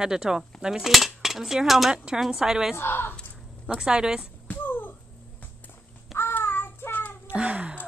head to toe. Let me see. Let me see your helmet. Turn sideways. Look sideways.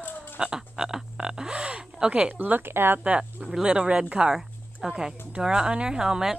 Okay, look at that little red car. Okay, Dora on your helmet,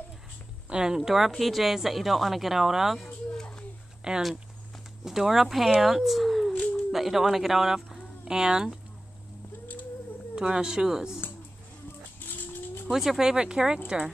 and Dora PJs that you don't want to get out of, and Dora pants that you don't want to get out of, and Dora shoes. Who's your favorite character?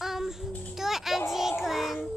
Um, Dora and Jacqueline.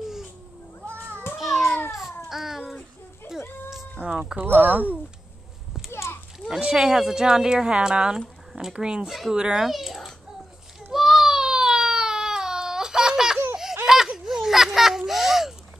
And, um, Duke. Oh, cool. And Shay has a John Deere hat on and a green scooter.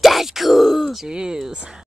That's cool. Jeez.